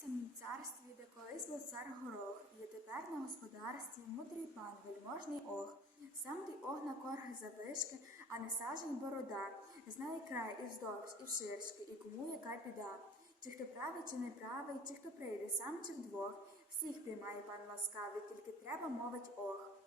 самім царстві, де колись був цар горох, є тепер на господарстві мудрий пан, вельможний ох. Сам ти ох на корги завишки, а не сажень борода. Знає край і вздовж, і вширшки, і кому яка біда. Чи хто правий, чи не правий, чи хто прийде сам чи вдвох. Всіх приймає пан ласкавий, тільки треба мовить ох.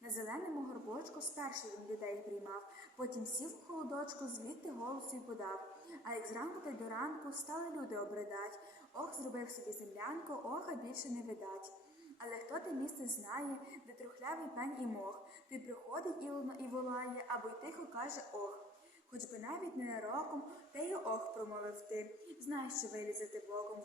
На зеленому горбочку спершу він людей приймав, потім сів у холодочку, звідти голосу й подав. А як зранку та й до ранку стали люди обридать. Ох, зробив собі землянку, оха більше не видать. Але хто те місце знає, де трухлявий пень і мох, той приходить і, волає, або й тихо каже ох. Хоч би навіть ненароком, та й ох промовив ти. Знаєш, що вилізати боком,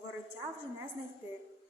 вороття вже не знайти.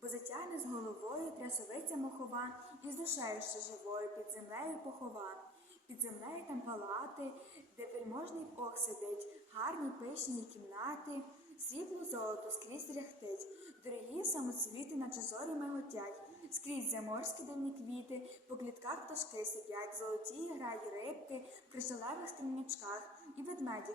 Бо затягне з головою трясовиця мохова, і з душею ще живою під землею похова. Під землею там палати, де вельможний ох сидить, гарні пишні кімнати, срібло золото скрізь ряхтить, дорогі самоцвіти, наче зорі миготять, скрізь заморські дивні квіти, по клітках пташки сидять, золоті грають рибки, в кришталевих стрімнячках, і ведмеді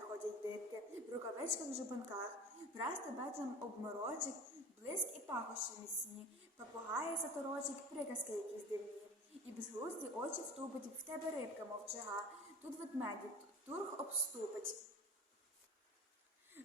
ходять дитки, в рукавичках жупанках, враз тебе там обморочить, блиск і пахощі міцні, папугаї заторочить, приказки якісь дивні. І безглузді очі втупить, в тебе рибка мовчага, тут ведмеді, тург обступить.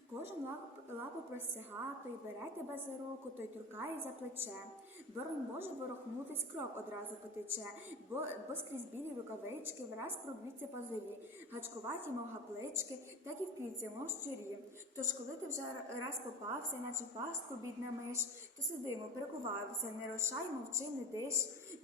Кожен лапу, лапу простяга, бере тебе за руку, той туркає за плече. Боронь Боже, ворохнутись кров одразу потече, бо, бо скрізь білі рукавички враз проб'ються пазурі, гачкуваті, мов гаплички, так і вп'ються, мов щурі. Тож, коли ти вже раз попався, наче пастку бідна миш, то сидимо, перекувався, не рушай, мовчи, не диш.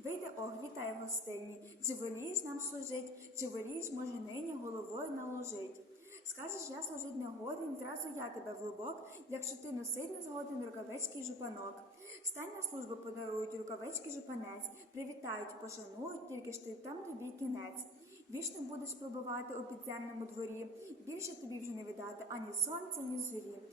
Вийде ох, вітай гостині, чи волієш нам служить, чи волієш, може, нині головою наложить. Скажеш, я служить не годен, зразу я тебе в лубок, якщо ти носить не згоден рукавички й жупанок. Стань на службу подарують рукавички жупанець, привітають, пошанують, тільки ж ти там тобі кінець. Вічно будеш пробувати у підземному дворі, більше тобі вже не видати ані сонця, ні зорі.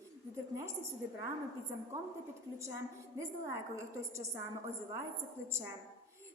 Доторкнешся сюди брами під замком та під ключем, не здалеко, як хтось часами озивається плечем.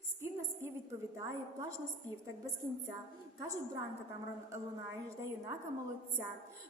Спів на спів відповідає, плач на спів, так без кінця. Кажуть, бранка там лунає, жде юнака молодця.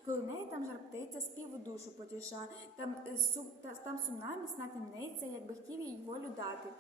Коли неї там жар птиця, спів у душу потіша. Там, е, сум, та, там сумна міцна темниця, якби хотів їй волю дати.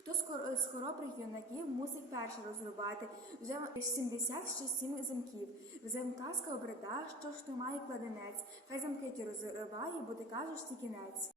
Хто з хоробрих юнаків мусить перше розрубати, вже 77 замків. Замказка обрида, що ж то має кладенець. Хай замки ті розриває, бо ти кажеш ті кінець.